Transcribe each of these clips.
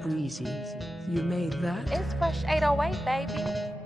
breezy. You made that? It's fresh 808, baby.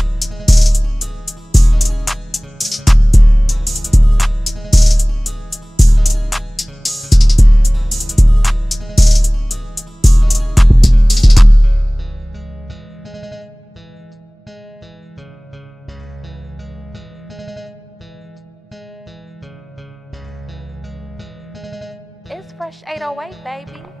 Fresh 808, baby.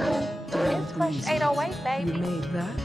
It's Fresh Breezy. 808, You baby. made that?